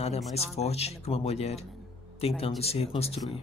nada mais forte que uma mulher tentando se reconstruir.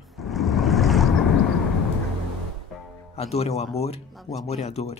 A dor é o amor, o amor é a dor.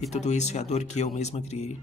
E tudo isso é a dor que eu mesma criei.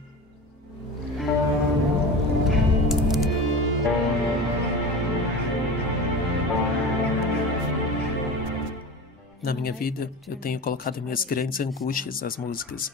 Na minha vida, eu tenho colocado minhas grandes angústias nas músicas.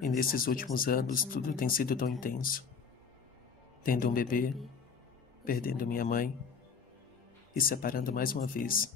E nesses últimos anos, tudo tem sido tão intenso. Tendo um bebê, perdendo minha mãe e separando mais uma vez,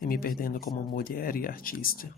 e me perdendo como mulher e artista.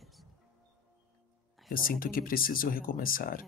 Eu sinto que preciso recomeçar.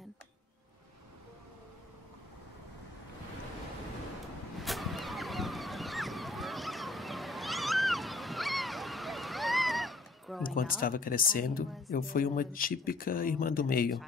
Enquanto estava crescendo, eu fui uma típica irmã do meio,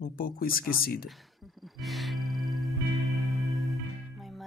um pouco esquecida.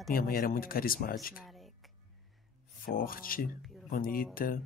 Minha mãe era muito carismática, forte, bonita,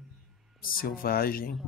selvagem.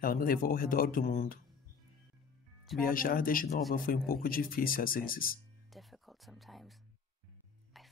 Ela me levou ao redor do mundo. Viajar desde nova foi um pouco difícil às vezes.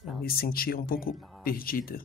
Eu me sentia um pouco perdida.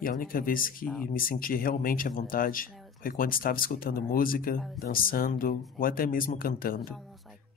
E a única vez que me senti realmente à vontade foi quando estava escutando música, dançando ou até mesmo cantando.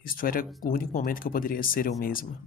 Isto era o único momento que eu poderia ser eu mesma.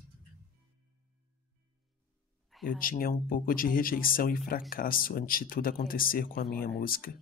Eu tinha um pouco de rejeição e fracasso antes de tudo acontecer com a minha música.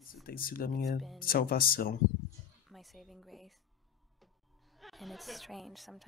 Isso tem sido a minha salvação.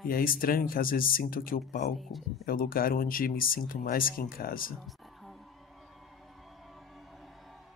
E é estranho que às vezes sinto que o palco é o lugar onde me sinto mais que em casa.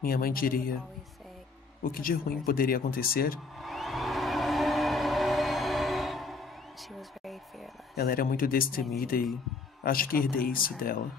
Minha mãe diria: O que de ruim poderia acontecer? Ela era muito destemida e acho que herdei isso dela.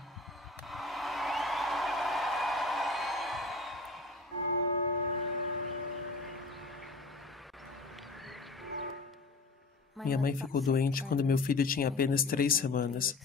Minha mãe ficou doente quando meu filho tinha apenas três semanas.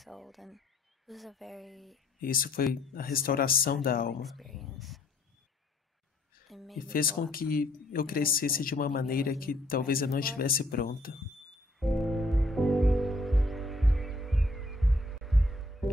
Isso foi a restauração da alma. E fez com que eu crescesse de uma maneira que talvez eu não estivesse pronta.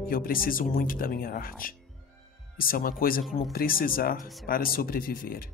E eu preciso muito da minha arte. Isso é uma coisa como precisar para sobreviver.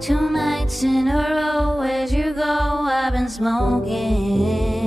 Two nights in a row, where'd you go? I've been smoking.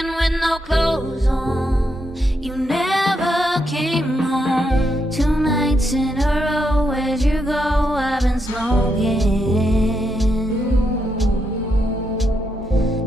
sleeping with no clothes on. You never came home. Two nights in a row, where'd you go? I've been smoking.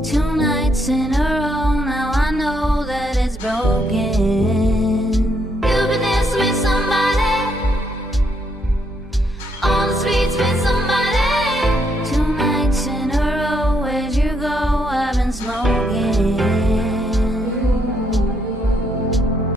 Two nights in